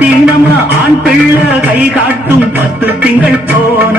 தீனம ஆண் பிள்ளை கை காட்டும் பத்து திங்கள் போன.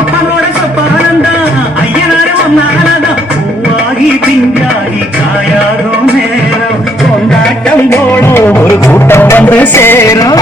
அப்பனோட சப்பானந்தா ஐயனாரும் ஒன்னானதான் பூவாகி பிஞ்சாகி காயாரும் நேரம். கொண்டாட்டம் போனோம் ஒரு கூட்டம் வந்து சேரும்.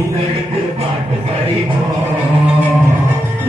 உங்களுக்கு பாட்டு படிப்போம்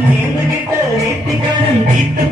நீங்ககிட்ட நேர்த்திக்கடன் தீர்த்து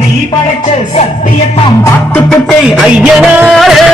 நீ படைச்ச சத்தியத்தான் பார்த்து புட்டை ஐயனாரே.